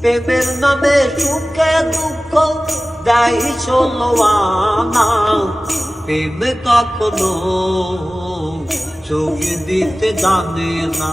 প্রেমের নামে সুখে দুঃখ দেয় ষোলো প্রেম কখনো চোখে দিতে জানে না।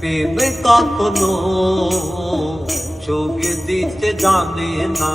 প্রেম কখনো চোখে দিতে জানে না।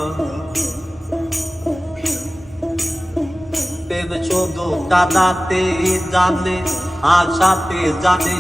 প্রেম শুধু কাদাতে জানে, আশাতে জানে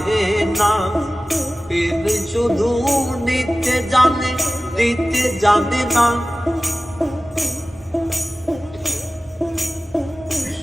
না। প্রেম শুধু নিতে জানে, দিতে জানে না।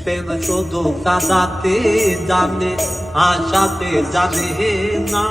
প্রেম শুধু কাদাতে জানে, আশাতে জানে না।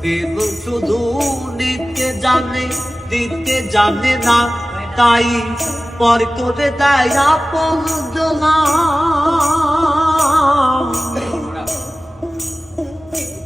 প্রেম শুধু নিতে জানে, দিতে জানে না। তাই পর করে দেয় আপন জনা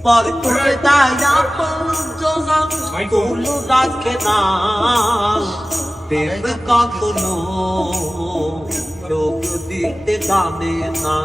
পর করে দেয় আপন জনা কোনো রাখে না প্রেম কখনো চোখ দিতে জানে না।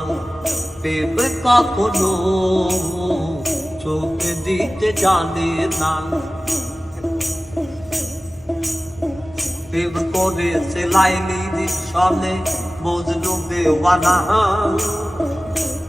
প্রেম কখনো চোখ দিতে জানে না। প্রেম করেছে লাইলির সনে মজনু দেওয়ানা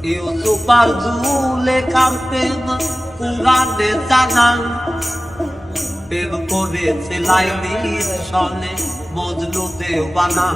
ইউসুফার জুলে কার প্রেম কুরানে জানা প্রেম করেছে লাইলির সনে মজনু দেওয়ানা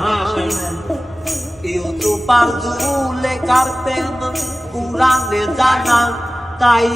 ইউসুফার জুলে কার প্রেম কুরানে জানা তাই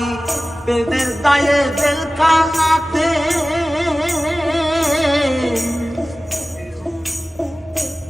প্রেমের দায়ে জেলখানাতে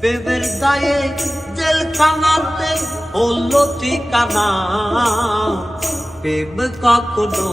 প্রেমের দায়ে জেলখানাতে হলো ঠিকানা প্রেম কখনো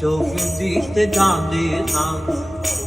চোখ দিতে জানে না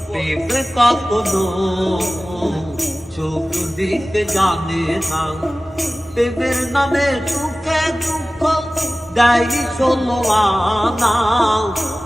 প্রেম কখনো চোখ দিতে জানে না প্রেমের নামে সুখে দুঃখ দেয় ষোলো আনা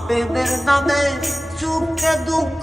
প্রেমের নামে সুখে দুঃখ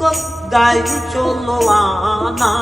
দেয় ষোলো আনা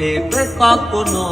প্রেম কখনো।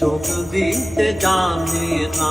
চোখ দিতে জানে না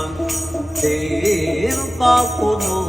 প্রেম কখনো।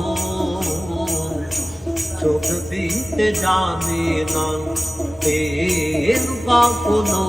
চোখ দিতে জানে না প্রেম কখনো।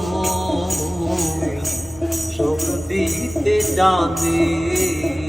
চোখ দিতে জানে